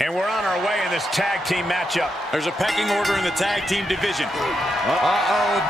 And we're on our way in this tag team matchup. There's a pecking order in the tag team division. Uh-oh.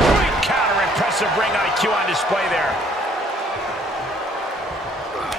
Great counter. Impressive ring IQ on display there.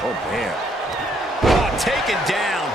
Oh, man. Oh, taken down.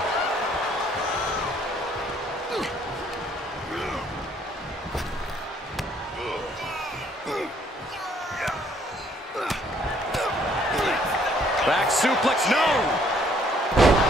Back suplex, no!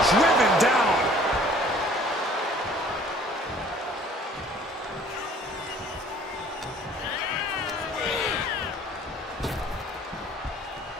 Driven down.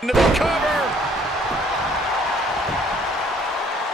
Into the cover.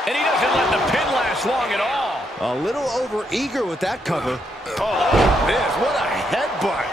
And he doesn't let the pin last long at all. A little over eager with that cover. Oh, this, what a headbutt.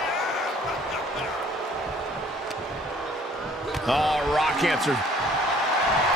Oh, Rock answered.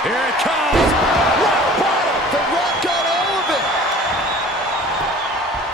Here it comes. Rock. The Rock got all of it.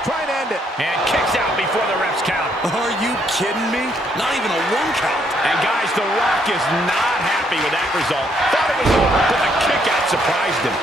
Try and end it. And kicks out before the refs count. Are you kidding me? Not even a one count. And guys, The Rock is not happy with that result. Thought it was over, but the kick out surprised him.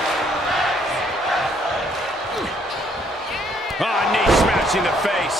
Oh, knee smashing the face.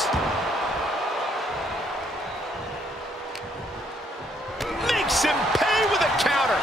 Makes him pay with a counter.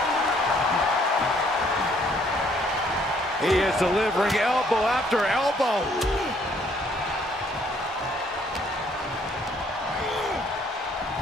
Delivering elbow after elbow.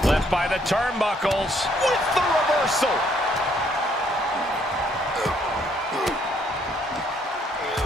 Left by the turnbuckles with the reversal.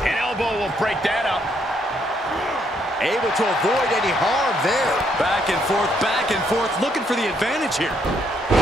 An elbow will break that up. Able to avoid any harm there. Back and forth, back and forth, looking for the advantage here.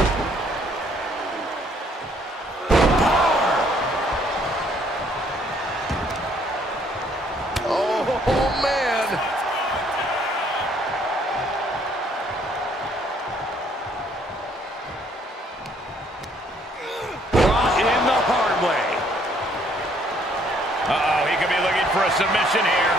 For a submission here.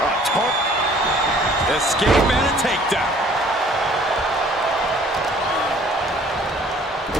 A torque. Escape and a takedown.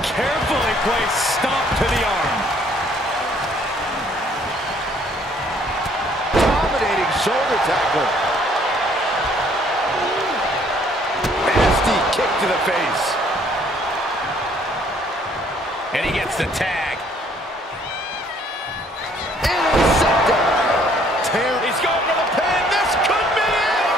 Carefully placed stomp to the arm. Dominating shoulder tackle. Nasty kick to the face. And he gets the tag.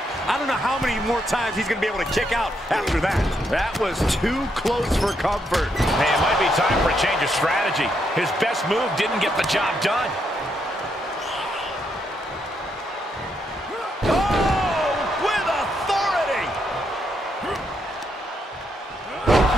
Fight. I don't know how many more times he's going to be able to kick out after that. That was too close for comfort. Hey, it might be time for a change of strategy. His best move didn't get the job done. Oh, with authority.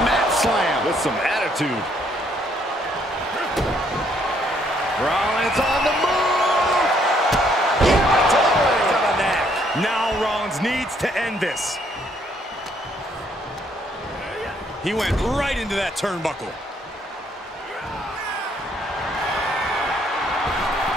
Mat slam with some attitude. Rollins on to end this. He went right into that turnbuckle.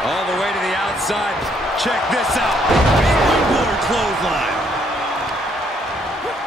All the way to the outside. Check this out. Springboard clothesline.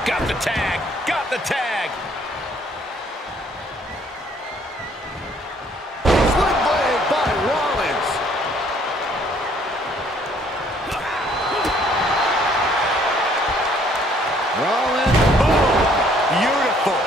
Got the tag. Got the tag. Sling blade by Rollins. Rollins. Boom. Beautiful.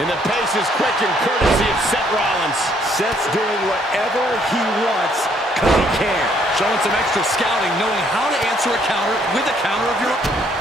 And the pace is quick and courtesy of Seth Rollins. Seth's doing whatever he wants because he can. Showing some extra scouting, knowing how to answer a counter with a counter of your own.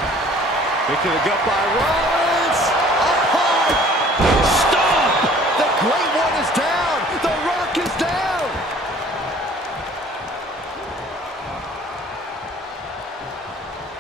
To the gut by Rollins. Up high. Stop. The Great One is down. The Rock is down.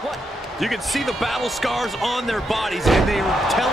What? You can see the battle scars on their bodies, and they are telling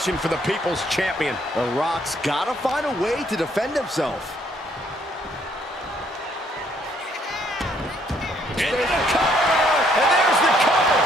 For the people's champion. The Rock's got to find a way to defend himself. Into the cover. And there's the cover.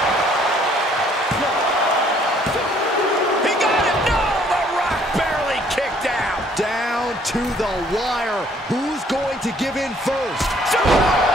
He got it. No, the Rock barely kicked out! Down to the wire. Who's going to give in first?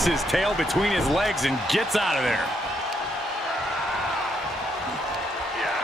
Tucks his tail between his legs and gets out of there.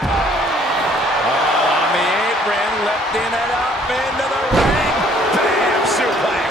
Oh, on the apron, lifting it up into the ring. Bam! Suplex.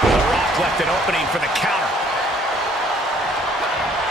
The Rock left an opening for the counter.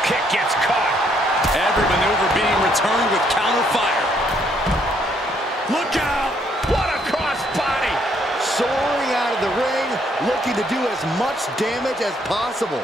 Kick gets caught. Every maneuver being returned with counter fire. Look out! What a cross body! Soaring out of the ring, looking to do as much damage as possible.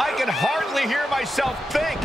I can hardly hear myself think.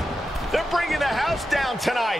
They're bringing the house down tonight.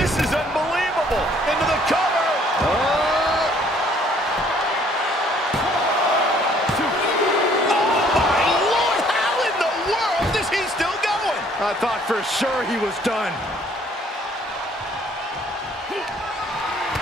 This is unbelievable. Into the cover. Oh, my Lord. How in the world is he still going? I thought for sure he was done.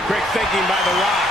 Quick thinking by The Rock.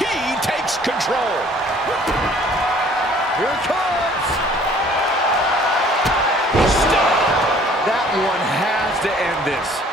He takes control. here comes. Stop. That one has to end this.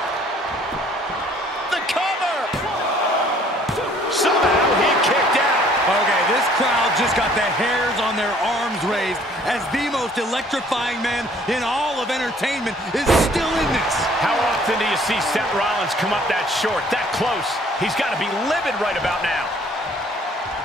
Crowd just got the hairs on their arms raised as the most electrifying man in all of entertainment is still in this. How often do you see Seth Rollins come up that short, that close? He's got to be livid right about now.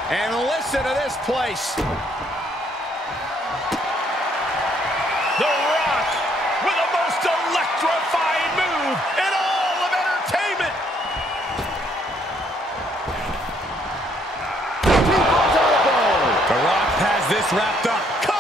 And listen to this place. Rock has this wrapped up.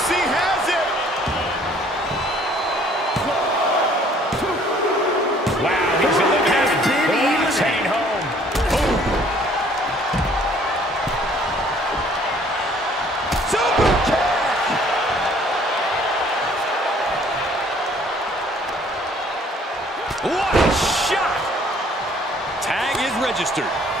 Registered.